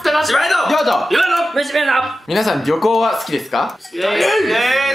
つったか柴犬りょうと今の飯弁だ皆さん旅行は好きですか？イエーイ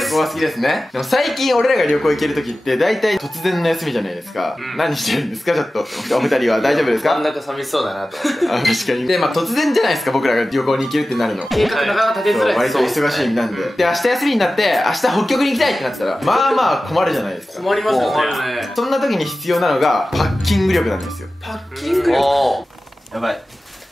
旅行は好きですね。でも最近俺らが旅行行ける時って大体突然の休みじゃないですか、何してるんですか？ちょっとお二人は。大丈夫ですか？真ん中寂しそうだなと思って。あ確かに。でまあ突然じゃないですか僕らが旅行に行けるってなるの。計画なかなか立てづらい割と忙しいんなんで。で明日休みになって明日北極に行きたいってなったらまあまあ困るじゃないですか。困りますよ困ね。そんな時に必要なのがパッキング力なんですよ。パッキングおやばい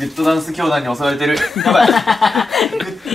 グッドダンス教団に襲われてる。やばい。グ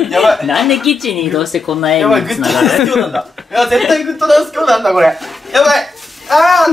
やばい。なんでキッチンに移動してこんな絵やばいグッドダンにつながるス教団だ。いや絶対グッドダンス教団だこれ。やばい。あ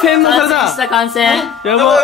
洗脳され完成した完成やば。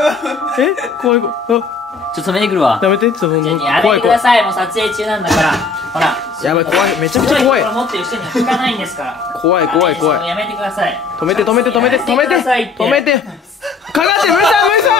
え怖い怖い。あ。ちょっと止めてくるわ。やめてちょっともうやめてください。もう撮影中なんだから。ほら。やばい怖い。めちゃくちゃ怖い。これ持ってる人には聞かないんですから。怖い怖い怖い。やめてください。止めて止めて止めて止めて。止めてかかって。無理さん無理さんやば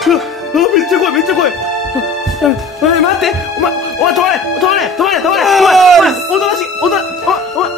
いちょっと待ってうわうわめっちゃ怖いめっちゃ怖い。あやばいおい待ってお前お前止まれ止まれ止まれ止まれお前お前おとなしいおとなお前お前。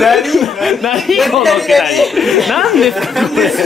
何何このくだり何です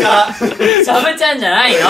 か？これサブちゃんじゃないの。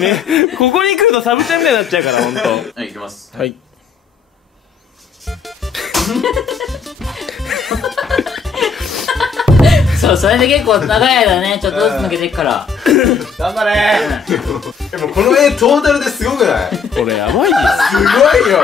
ねここに来るとサブちゃんみたいになっちゃうから本当はい行きます。はい そうそれで結構長い間ねちょっとずつ抜けていくから。頑張れ。でもこの絵トータルですごくない？すこれやばいよ。ごいよ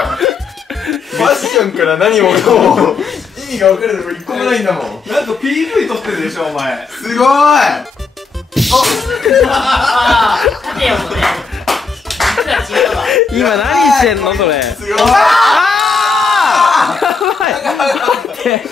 ファッションから何も。かも意味が分かるとこ一個もないんだもん。なんか PV 撮ってるでしょお前。すごい。ああ縦横ね。実は違うわ。今何してんのそれ。すごいやばい。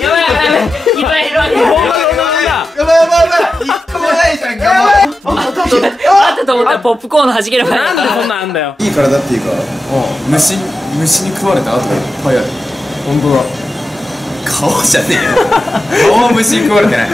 やばいやばい。いっぱいいるわけやばいやばいやばい。一個もないじゃんかやばいあったと思ったらポップコーン弾ければなんでそんなんあんだよ。いい体っていうか虫虫に食われた跡がいっぱいある本当だ顔じゃねえよ。顔は虫に食われてない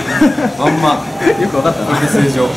まんまよ。くわかったな正常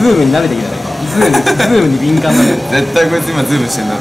ズームに慣れてきたねズームズームに敏感だね絶対こいつ今ズームしてんなわ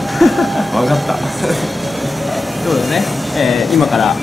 かったそうだね、えー、今から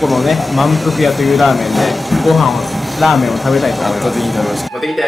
このね満腹屋というラーメンでご飯をラーメンを食べたいと思います。持ってきて。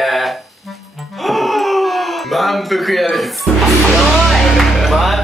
満腹屋です。ま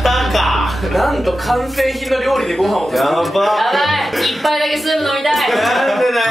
たか。なんと完成品の料理でご飯を食べる。やば。やばい。一杯だけスープ飲みたい。なんでだよ。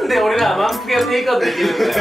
なんで俺らは満腹屋テイクアウトできるんだよ。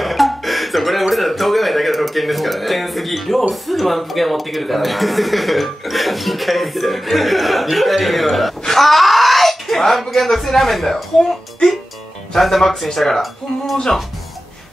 そうこれは俺らの10日前だけの特権ですからね。点すぎ。量すぐ満腹屋持ってくるからな。2回目だよ2回目は。あーい満腹屋の特製ラーメンだよ。ほんえ？ちゃんとマックスにしたから。本物じゃん。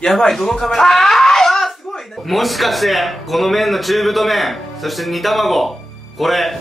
やばいどのカメラ？あーすごい。もしかしてこの麺の中太麺そして煮卵。これ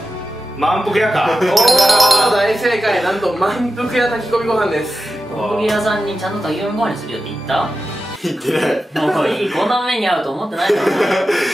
満腹やか？おー。大正解。なんと満腹屋炊き込みご飯です。コンビ屋さんにちゃんと炊き込みご飯にするよって言った？言ってない。もういい。こんな目に合うと思ってないから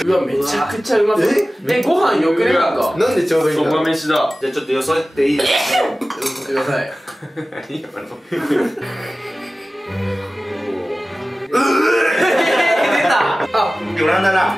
うわめちゃくちゃうまそう。え？ご飯よくねなんかなんでちょうどいいんだ？ろう飯だじゃあちょっとよそっていいですか？やってくださいオランダな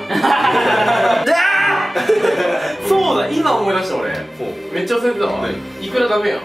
そうだ今思い出した俺。めっちゃ忘れてたわ。いくらダメやん？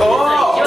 あ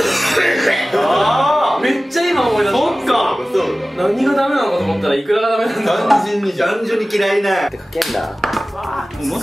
ー。めっちゃ今思い出した。そっか。そうだ何がダメなのかと思ったらいくらがダメなんだ単純にじゃん。単純に嫌いなス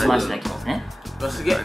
マッシュだ。けますねすげえ。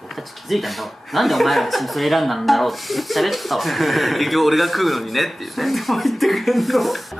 僕たち気づいたんだろなんでお前らそれ選んだんだろうって喋ってたわ結局俺が食うのにねっていうねは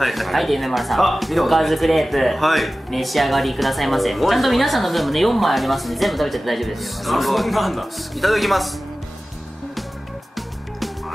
いはいはいで梅村さんあおかずクレープはい召し上がりくださいませちゃんと皆さんの分もね4枚ありますんで全部食べちゃって大丈夫ですよそんなんだいただきます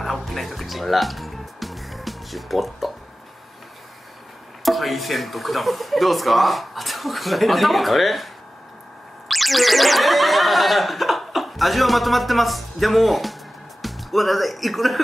あら大きな一口。ほら。シュポッと海鮮と果物。どうすか？あれ？味はまとまってます。でもうわだだい。くら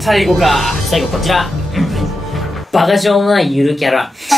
最後か最後こちら。バカしょうもないゆるキャラ。風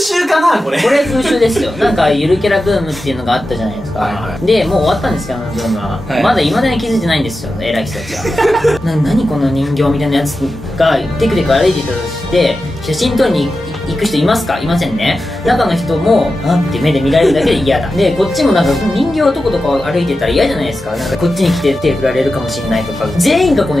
習かなこれ。これ風習ですよ。なんかゆるキャラブームっていうのがあったじゃないですか、でもう終わったんですけどあのブームは、まだい。まだに気づいてないんですよ偉い人たちは。な何この人形みたいなやつがテクテク歩いてたとして写真撮りに行く人いますか？いませんね。中の人もあって目で見られるだけで嫌だ。でこっちもなんか人形男とか歩いてたら嫌じゃないですか。なんかこっちに来て手振られるかもしれないとか。全員がこの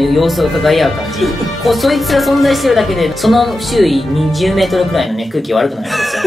様子を伺い合う感じ。こうそいつが存在してるだけでその周囲20メートルくらいのね空気悪くなるんですよ。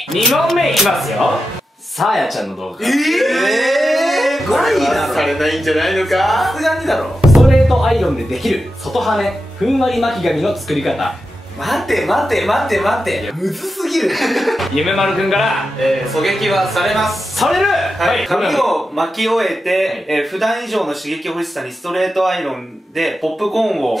2問目いきますよ。さあやちゃんの動画。えー、これはされないんじゃないのか？さすがにだろ。ストレートアイロンでできる外羽根ふんわり巻き髪の作り方待て待て待て待て。むずすぎる。夢丸くんからえー、狙撃はされます。される！はい、髪を巻き終えて、えー普段以上の刺激欲しさにストレートアイロンでポップコーンを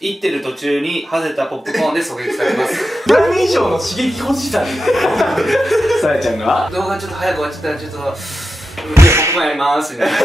いってる途中にハゼたポップコーンで狙撃されます。普段以上の刺激欲しさに。さやちゃんが？動画ちょっと早く終わっちゃったらちょっとポップコーンやりますみたいな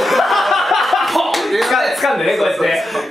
つかんでねこうやって。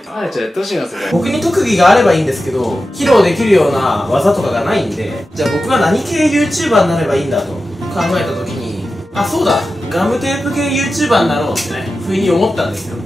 さやちゃんやってほしいなそれ。僕に特技があればいいんですけど披露できるような技とかがないんでじゃあ僕は何系 YouTuber になればいいんだと考えた時にあそうだガムテープ系 YouTuber になろうってね不意に思ったんですよ。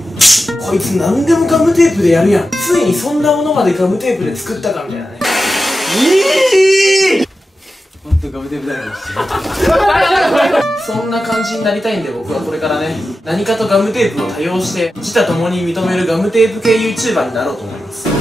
こいつ何でもガムテープでやるやん。ついにそんなものまでガムテープで作ったかみたいなね。本当ガムテープだよそんな感じになりたいんで僕はこれからね。何かとガムテープを多用して自他ともに認めるガムテープ系 YouTuber になろうと思います。こ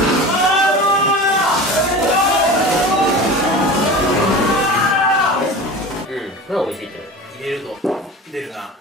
れは美味しいって入れると。出るな。さ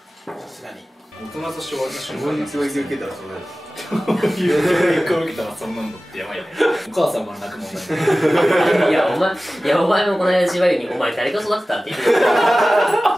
すがに大人として終わった瞬間に衝撃受けたらそれ一回受けたらそんなってやばいねお母さんも泣くもんねいやお前いやお前もこの間千葉湯にお前誰が育てたって言ってた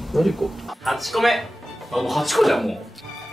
8個目あもう8個じゃんも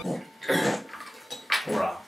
うほら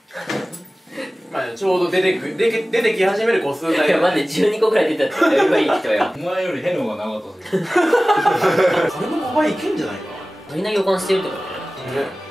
まあ、ちょうど出てく出て出てき始める個数帯いや待って12個くらい出たってやればいいってよお前よりヘの方が長かったぜ。金の場合いけんじゃないか。足りない予感してるってこと？ね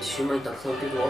シューマイたくさん売ってるわ。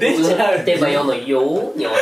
出ちゃうってばよのよーに合わ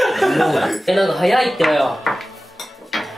せて。えなんか早いってばよ。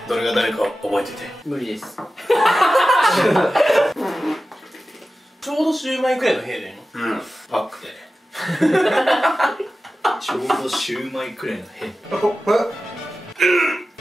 どれが誰か覚えてて。無理です。ちょうどシューマイくらいの兵だようん。パックで。ちょうどシューマイくらいのヘ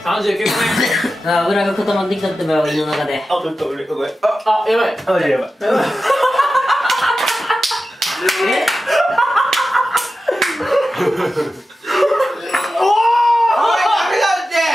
39個あ油が固まってきたってばよ胃の中で。あちょっと俺これ目あやばい。あやばい。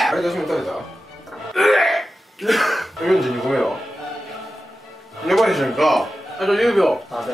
あれ私も食べた？42個目よ。やばいじゃんか。あと10秒。あと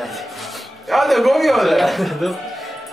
5秒で。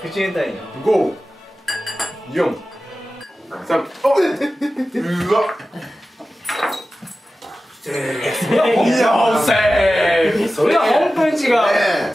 口にたいな。5 4 3おうわいや遅いそれは本当に違うね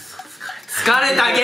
疲れたゲ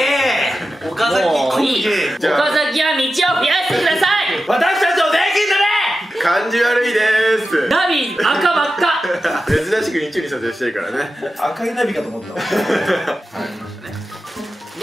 ー岡崎もういいじゃあ岡崎は道を増やしてください私たちをでき。んじゃね感じ悪いですナビ赤ばっか珍しく日中に撮影してるからね赤いナビかと思ったわね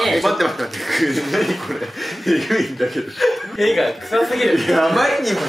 え待って待って待って。何これ。えぐいんだけど絵が臭すぎる。いやあまりにも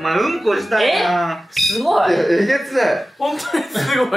まあうんこしたいな。すごい。えげつない。本当にすごい。こ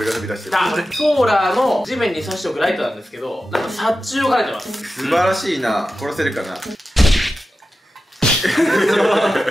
れが飛び出してる。あこれソーラーの地面に刺しておくライトなんですけどなんか殺虫を兼ねてます。素晴らしいな。殺せるかな。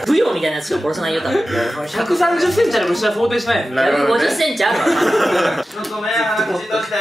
ブヨみたいなやつしか殺さないよ多分。130センチある虫は想定しない。ですなるほどね。150センチあるわ ちょっと目鼻口閉じて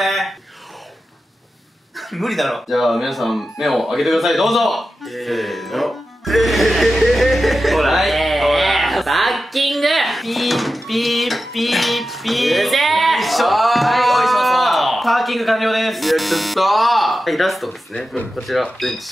無理だろ。じゃあ皆さん目を開けてください。どうぞ。せーの。ほら。えーバッキング。ピーピーピーピうーぜパーキング完了です。いやちょっと。イラストですね、こちら。電池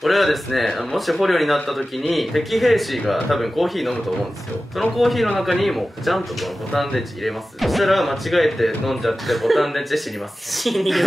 これはですねもし捕虜になった時に敵兵士が多分コーヒー飲むと思うんですよ。そのコーヒーの中にもうちゃんとこのボタン電池入れます。そしたら間違えて飲んじゃってボタン電池で死にます。死にません。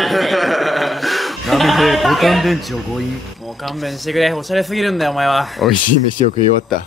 もう勘弁してくれ。おしゃれすぎるんだよお前は。美味しい飯を食い終わった。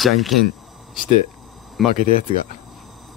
じゃんけんして負けたやつが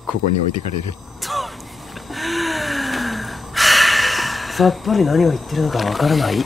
ここに置いてかれるさっぱり何を言ってるのかわからない？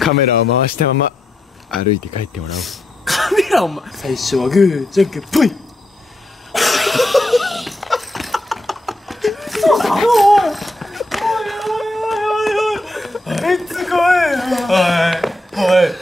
カメラを回したまま歩いて帰ってもらおう。カメラお前最初はグーじゃんけんぽい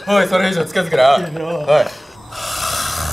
おいおいそれ以上近づくなおい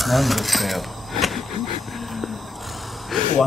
何ですかよ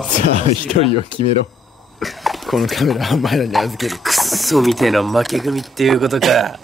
さあ一人を決めろこのカメラはお前らに預ける。クソみてえな負け組っていうことか。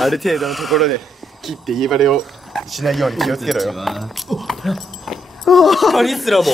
ある程度のところで切って家バレをしないように気をつけろよ。カリスラも。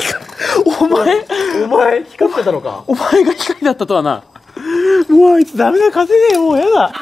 お前お前光ってたのかお前が光だったとはなもうあいつダメだ勝てねえよもうやだ